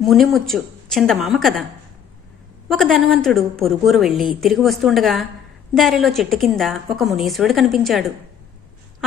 మునిముచ్చు చిందమామ కథ. ఒక ధనవంతుడు పొరుగురు వెళ్ళి తిరిగి వస్తుండగా దారిలో చెట్టు కింద ఒక మునీశ్వరుడు కనిపించాడు.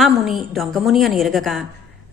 ఆ ముని దొంగముని అని ఎరగక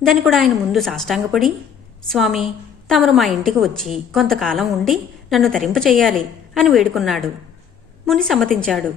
ధనికుడు ఆయన ముందు సాష్టాంగపడి స్వామి తమరు మా ఇంటికి వచ్చి కొంతకాలం ఉండి నన్ను తరింప చేయాలి అని వేడుకున్నాడు. ముని సమ్మతించాడు.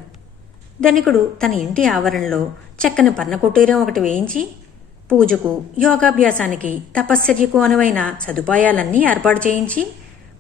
ధనికుడు తన ఇంటి ఆవరణలో చక్కని పర్ణ కుటీరం ఒకటి వేయించి పూజకు యోగాభ్యాసానికి తపశ్చర్యకు అనువైన సదుపాయాలన్నీ ఏర్పాటు చేయించి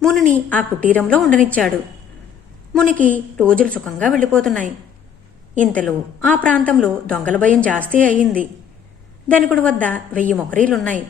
మునిని ఆ కుటీరంలో ఉండనిచ్చాడు. మునికి రోజులు సుఖంగా వెళ్ళిపోతున్నాయి. ఇంతలో ఆ ప్రాంతంలో దొంగల భయం జాస్తి అయ్యింది. ధనికుడి వద్ద వెయ్యి మొకరీలున్నాయి.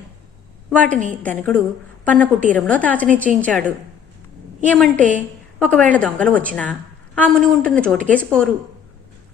వాటిని ధనికుడు పన్న కుటీరంలో దాచనిశ్చయించాడు ఏమంటే ఒకవేళ దొంగలు వచ్చినా ఆ ముని ఉంటున్న చోటుకేసి పోరు.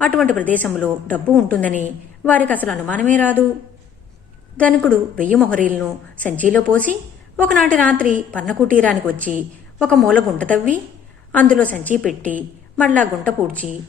అటువంటి ప్రదేశంలో డబ్బు ఉంటుందని వారికి అసలు అనుమానమే రాదు. ధనికుడు వెయ్యి మొహరీలను సంచిలో పోసి ఒకనాటి రాత్రి పన్న కుటీరానికి వచ్చి ఒక మూల గుంట తవ్వి అందులో సంచి పెట్టి మళ్ళా గుంట పూడ్చి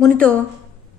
మునితో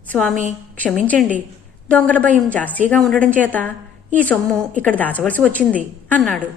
స్వామి క్షమించండి దొంగల భయం జాస్తిగా ఉండడం చేత ఈ సొమ్ము ఇక్కడ దాచవలసి వచ్చింది అన్నాడు.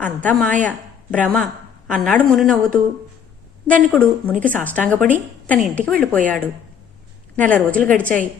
అంతా మాయ భ్రమ అన్నాడు ముని నవ్వుతూ. ధనికుడు మునికి సాష్టాంగపడి తన ఇంటికి వెళ్ళిపోయాడు. నెల రోజులు గడిచాయి.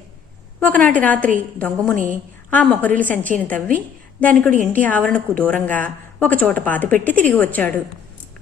ఒకనాటి రాత్రి దొంగముని ఆ మొహరీల సంచిని తవ్వి ధనికుడు ఇంటి ఆవరణకు దూరంగా ఒకచోట పాతిపెట్టి తిరిగి వచ్చాడు.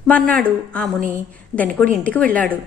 మర్నాడు ఆ ముని ధనికుడి ఇంటికి వెళ్ళాడు.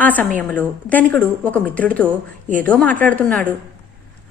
ఆ సమయంలో ధనికుడు ఒక మిత్రుడితో ఏదో మాట్లాడుతున్నాడు.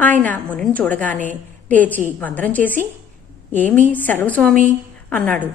ఆయన మునిని చూడగానే లేచి వందనం చేసి ఏమి సెలవు స్వామి అన్నాడు.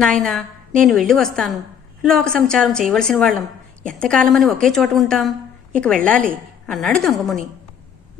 నాయనా నేను వెళ్ళి వస్తాను. లోక సంచారం చేయవలసిన వాళ్ళం. ఎంతకాలమని ఒకే చోట ఉంటాం. ఇక వెళ్ళాలి అన్నాడు దొంగముని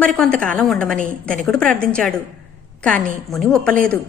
మరి కొంతకాలం ఉండమని ధనికుడు ప్రార్థించాడు. కాని ముని ఒప్పలేదు.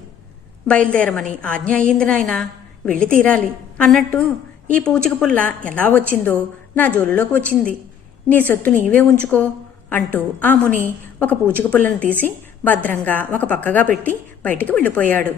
బయలుదేరమని ఆజ్ఞ అయ్యింది నాయనా వెళ్ళి తీరాలి. అన్నట్టు ఈ పూచిక పుల్ల ఎలా వచ్చిందో నా జోలులోకి వచ్చింది. నీ సొత్తు నీవే ఉంచుకో అంటూ ఆ ముని ఒక పూచిక పుల్లను తీసి భద్రంగా ఒక పక్కగా పెట్టి బయటికి వెళ్ళిపోయాడు.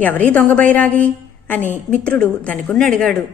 ఎవరీ దొంగ బైరాగి? అని మిత్రుడు ధనికుణ్ణి అడిగాడు.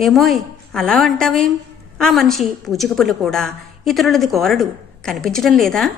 ఏమోయ్ అలా అంటావేం? ఆ మనిషి పూచిక పుల్ల కూడా ఇతరులది కోరడు. కనిపించడం లేదా?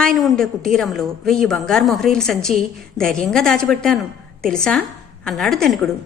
ఆయన ఉండే కుటీరంలో వెయ్యి బంగారు మొహరీలు సంచి ధైర్యంగా దాచిపెట్టాను. తెలుసా? అన్నాడు ధనికుడు.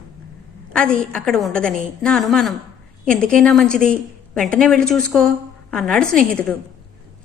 అది అక్కడ ఉండదని నా అనుమానం. ఎందుకైనా మంచిది? వెంటనే వెళ్ళి చూసుకో అన్నాడు స్నేహితుడు.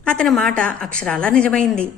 అతని మాట అక్షరాలా నిజమైంది.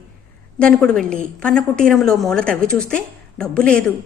ధనికుడు వెళ్ళి పన్న కుటీరంలో మూల తవ్వి చూస్తే డబ్బు లేదు.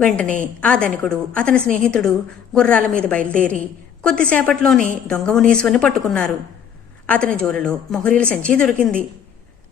వెంటనే ఆ ధనికుడు అతని స్నేహితుడు గుర్రాల మీద బయలుదేరి కొద్దిసేపట్లోనే దొంగ మునీశ్వరిని పట్టుకున్నారు. అతని జోలులో మొహరీల సంచి దొరికింది.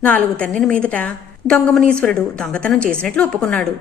నాలుగు తన్నిన మీదట దొంగమనీశ్వరుడు దొంగతనం చేసినట్లు ఒప్పుకున్నాడు.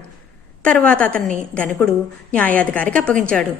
తరువాత అతన్ని ధనికుడు న్యాయాధికారికి అప్పగించాడు.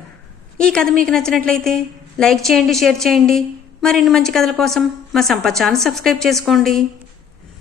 ఈ కథ మీకు నచ్చినట్లయితే లైక్ చేయండి షేర్ చేయండి. మరిన్ని మంచి కథల కోసం మా సంపత్ ఛానల్ సబ్స్క్రైబ్ చేసుకోండి.